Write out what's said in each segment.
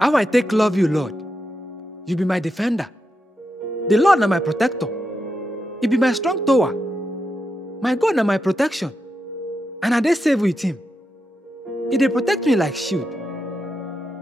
How I take love you, Lord. You be my defender. The Lord na my protector. He be my strong tower. My God na my protection. And I dey safe with him. He dey protect me like shield.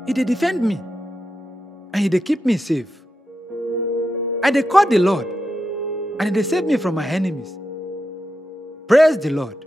He dey defend me. And he dey keep me safe. I dey call the Lord. And he dey save me from my enemies. Praise the Lord.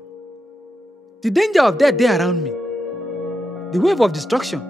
The danger of death dey around me. The wave of destruction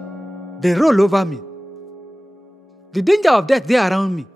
dey roll over me. The danger of death dey around me.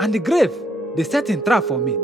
And the grave they set in trap for me.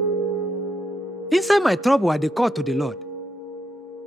Inside my trouble, I call to the Lord.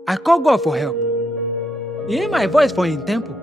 I call God for help. He hear my voice for him temple.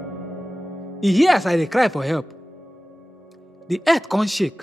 He hears I cry for help. The earth come shake.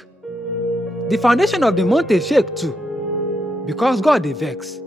The foundation of the mountain shake too. Because God dey vex.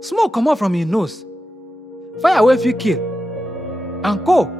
Smoke comot from him nose. Fire wey fit kill. And coal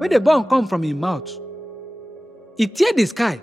wey dey burn come from him mouth. He tear the sky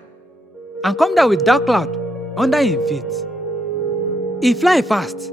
and come down with dark cloud under him feet. He fly fast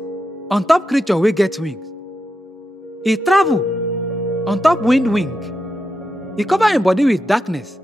on top creature wey get wings. He travel on top wind wing. He cover him body with darkness.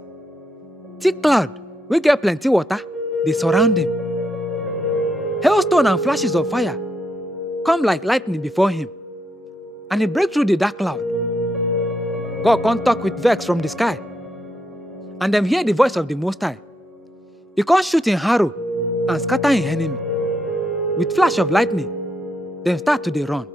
Thick cloud wey get plenty water dey surround him. Hailstone and flashes of fire come like lightning before him. And he break through the dark cloud. God come talk with vex from the sky. And them hear the voice of the Most High. He come shoot in arrow and scatter him enemy. With flash of lightning, them start to dey run.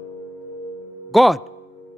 God,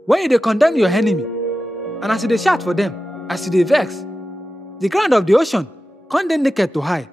when dey condemn your enemy, and as dey shout for them, as dey vex, the ground of the ocean come dey naked to high,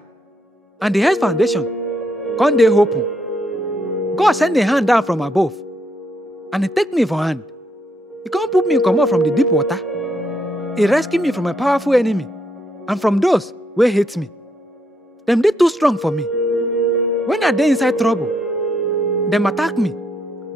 and the earth foundation come dey open. God send a hand down from above, and he take me for hand. He come put me comot from the deep water. He rescue me from a powerful enemy, and from those wey hate me. Them they too strong for me. When I they inside trouble, them attack me,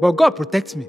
but God protect me.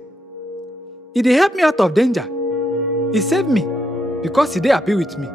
He dey help me out of danger. He save me because he dey happy with me.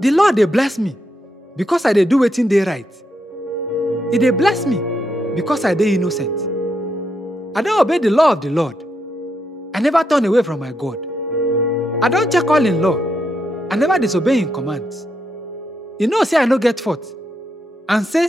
The Lord they bless me because I they do wetin they right. He they bless me because I they innocent. I don't obey the law of the Lord. I never turn away from my God. I don't check all in law. I never disobey him commands. You know say I no get fault. And say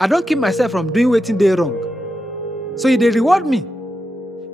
I don't keep myself from doing wetin dey wrong. So he dey reward me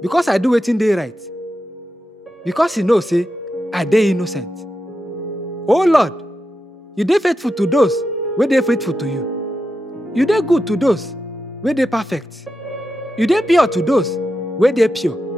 because I do wetin dey right. Because he know say I dey innocent. Oh Lord, you dey faithful to those wey they faithful to you. You dey good to those wey they perfect. You dey pure to those wey they pure.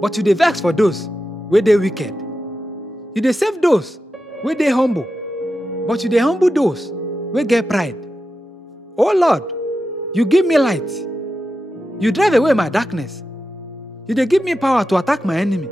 But you dey vex for those wey dey wicked. You dey save those wey dey humble. But you dey humble those wey get pride. Oh Lord, you give me light. You drive away my darkness. You dey give me power to attack my enemy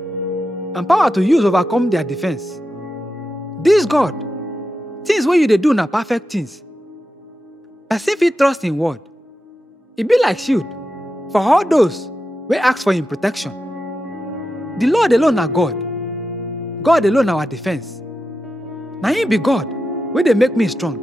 and power to use overcome their defense. This God, things wey you dey do na perfect things. Person fit trust in word. E be like shield for all those wey ask for him protection. The Lord alone na God. God alone our defense. Na him be God wey they make me strong,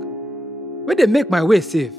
wey they make my way safe.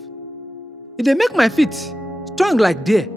If they make my feet strong like deer.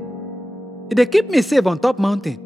if they keep me safe on top mountain.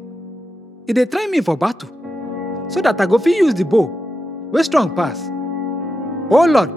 if they train me for battle so that I go fit use the bow wey strong pass. Oh Lord,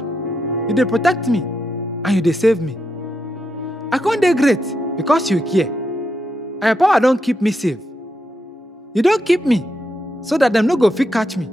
if they protect me and you they save me. I con dey great because you care. And your power don keep me safe. You don keep me so that dem no go fit catch me.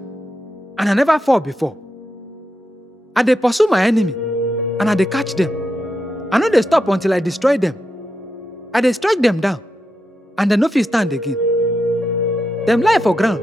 And I never fall before. I dey pursue my enemy and I dey catch them. I no dey stop until I destroy them. I dey strike them down and dem no fit stand again. Dem lie for ground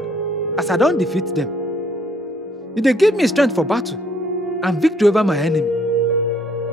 as I don defeat them. You dey give me strength for battle and victory over my enemy.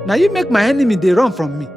Na you make my enemy dey run from me.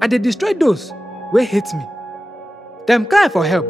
I dey destroy those wey hate me. Dem cry for help,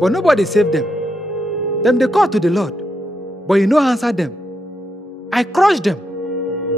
but nobody saved them. Dem they call to the Lord, but he no answer them. I crush them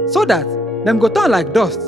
so that them go turn like dust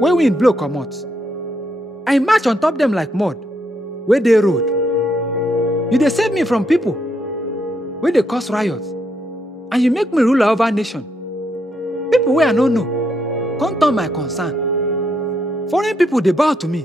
wey wind blow comot. I march on top them like mud where they road. You dey save me from people wey they cause riots, and you make me ruler over nation. People where I no know come turn my concern. Foreign people they bow to me.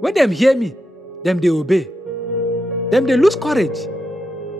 When them hear me, them they obey. Dem they lose courage,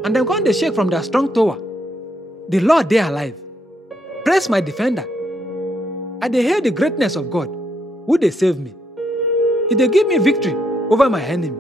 and dem come they shake from their strong tower. The Lord dey alive. Praise my defender. I they hear the greatness of God, Would they save me. If they give me victory over my enemy.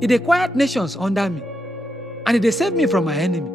He dey quiet nations under me, and if they save me from my enemy.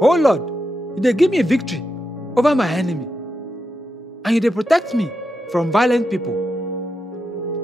Oh Lord, if they give me victory over my enemy, and if they protect me from violent people.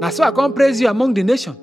Na so I come praise you among the nation.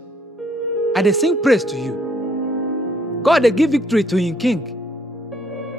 I dey sing praise to you. God they give victory to him king.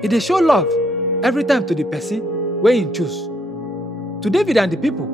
He they show love every time to the person where him choose, to David and the people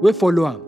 wey follow am.